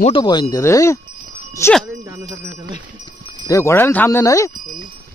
मोटो भयो नि धेरै घोडा नि थाम्दैन है।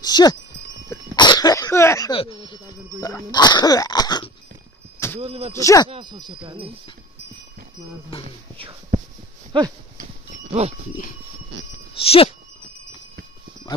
से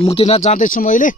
मुक्तिनाथ जाँदैछु मैले।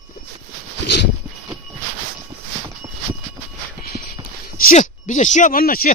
से बिजे से भन्न से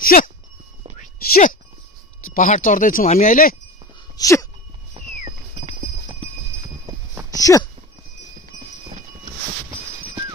से से पहाड चढ्दैछौँ हामी अहिले।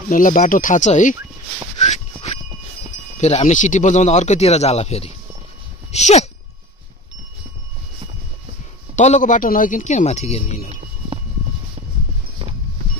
उनीहरूलाई बाटो थाहा छ है। फेरि हामीले सिटी बजाउँदा अर्कैतिर जाला फेरि। स्या तलको बाटो नआइकन किन माथि गेल्ने यिनीहरू?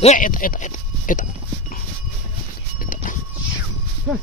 ए यता यता यता। यता।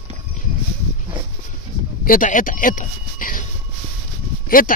यता यता यता। यता।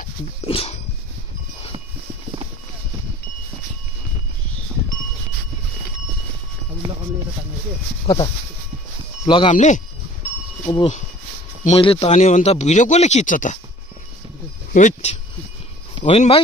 कता? लगामले? अब मैले तान्यो भने त भिडियो कसले खिच्छ त? हैट। होइन भाइ?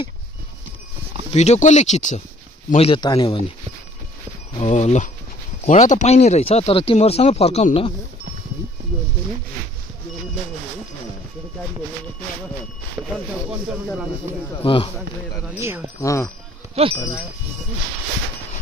भिडियो कसले खिच्छ? मैले तान्यो भने। ल। घोडा त पाइने रहेछ तर तिमीहरूसँग फर्काउँ न।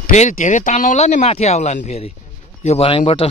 फेरि धेरै तानौला नि माथि आउला नि फेरि। यो भर्याङबाट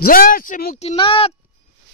जय श्री मुक्तिनाथ।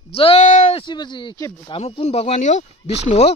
जय शिवजी। के हाम्रो कुन भगवान् हो? विष्णु हो?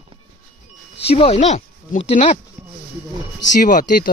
शिव होइन? मुक्तिनाथ। शिव त्यही त।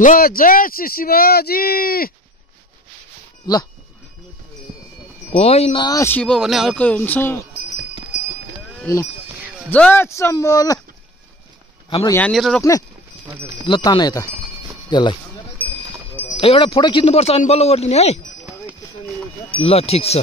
ल जय श्री शिवजी। ल। होइन शिव भने अर्कै हुन्छ। ल। जय शम्भो ल हाम्रो यहाँनिर रोक्ने? ल तान यता। त्यसलाई एउटा फोटो खिच्नुपर्छ अनि बल्ल ओर्लिने है? ल ठिक छ।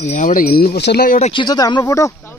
यहाँबाट हिँड्नुपर्छ। ल एउटा खिच त हाम्रो फोटो।